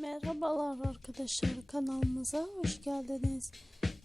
Merhabalar arkadaşlar kanalımıza hoş geldiniz.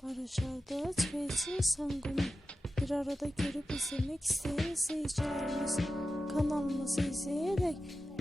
Barış Arduç ve Çin Sangun'u bir arada görüp izlemek isteyen izleyicilerimiz kanalımızı izleyerek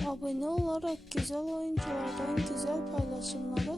abone olarak güzel oyunculardan güzel paylaşımları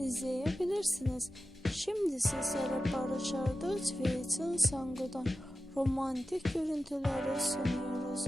izleyebilirsiniz. Şimdi sizlere Barış Arduç ve Çin Sangun'dan romantik görüntüleri sunuyoruz.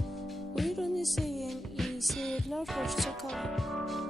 Buyurun izleyin. İyi seyirler. Hoşçakalın.